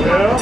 Yeah.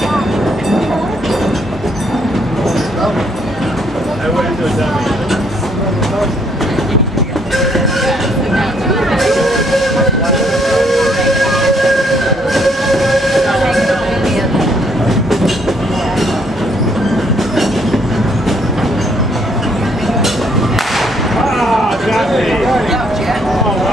I went to a dummy.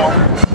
wall.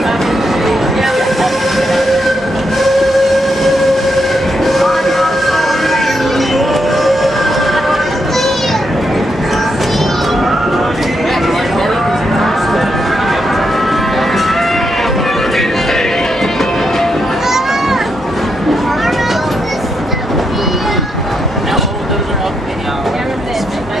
yeah of this. I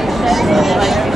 showed it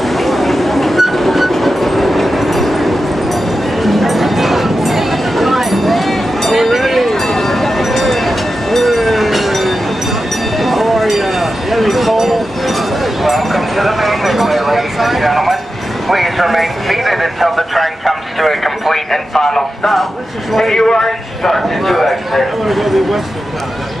Please remain seated until the train comes to a complete and final stop. If you are instructed to exit.